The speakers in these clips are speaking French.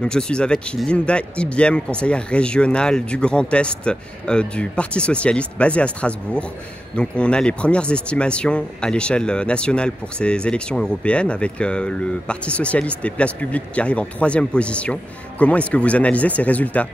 Donc je suis avec Linda Ibiem, conseillère régionale du Grand Est euh, du Parti socialiste basé à Strasbourg. Donc on a les premières estimations à l'échelle nationale pour ces élections européennes avec euh, le Parti socialiste et Place publique qui arrive en troisième position. Comment est-ce que vous analysez ces résultats?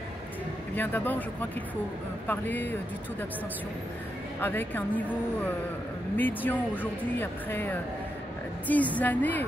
Eh bien d'abord je crois qu'il faut euh, parler du taux d'abstention avec un niveau médian aujourd'hui après dix années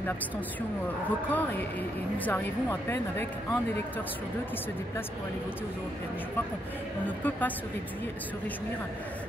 une abstention euh, record et, nous arrivons à peine avec un électeur sur deux qui se déplace pour aller voter aux européennes. je crois qu'on ne peut pas se, réjouir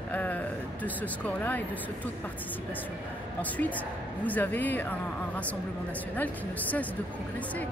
euh, de ce score-là et de ce taux de participation. Ensuite, vous avez un, Rassemblement national qui ne cesse de progresser,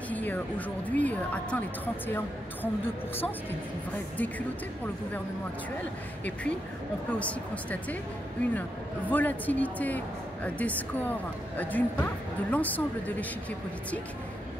qui euh, aujourd'hui atteint les 31-32%, ce qui est une vraie déculottée pour le gouvernement actuel. Et puis, on peut aussi constater une volatilité euh, des scores euh, d'une part de l'ensemble de l'échiquier politique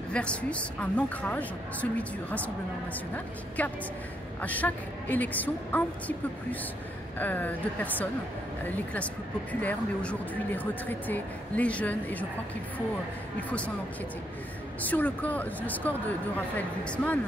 versus un ancrage, celui du Rassemblement national, qui capte à chaque élection un petit peu plus euh, de personnes, les classes plus populaires, mais aujourd'hui les retraités, les jeunes, et je crois qu'il faut, il faut s'en inquiéter. Sur le, score de, Raphaël Glucksmann,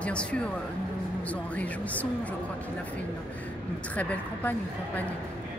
bien sûr, nous nous en réjouissons, je crois qu'il a fait une, très belle campagne, une campagne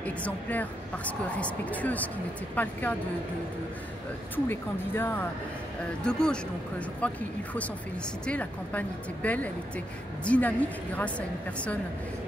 exemplaire parce que respectueuse, ce qui n'était pas le cas de, euh, tous les candidats euh, de gauche. Donc euh, je crois qu'il faut s'en féliciter. La campagne était belle, elle était dynamique grâce à une personne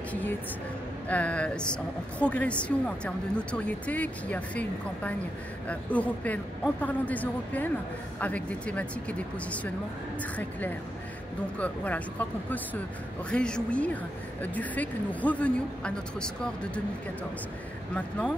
qui est en, progression en termes de notoriété, qui a fait une campagne européenne en parlant des européennes, avec des thématiques et des positionnements très clairs. Donc euh, voilà, je crois qu'on peut se réjouir euh, du fait que nous revenions à notre score de 2014. Maintenant, euh,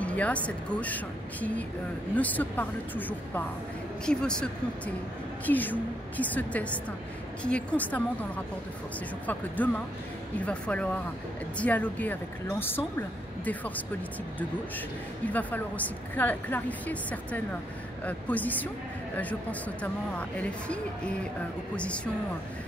il y a cette gauche qui ne se parle toujours pas, qui veut se compter, qui joue, qui se teste, qui est constamment dans le rapport de force. Et je crois que demain, il va falloir dialoguer avec l'ensemble des forces politiques de gauche. Il va falloir aussi clarifier certaines euh, positions. Euh, je pense notamment à LFI et euh, aux positions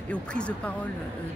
et aux prises de parole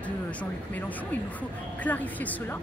de Jean-Luc Mélenchon. Il nous faut clarifier cela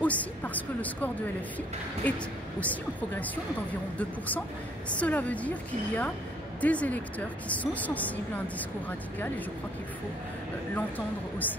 aussi parce que le score de LFI est aussi en progression d'environ 2%. Cela veut dire qu'il y a des électeurs qui sont sensibles à un discours radical et je crois qu'il faut l'entendre aussi.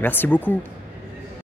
Merci beaucoup.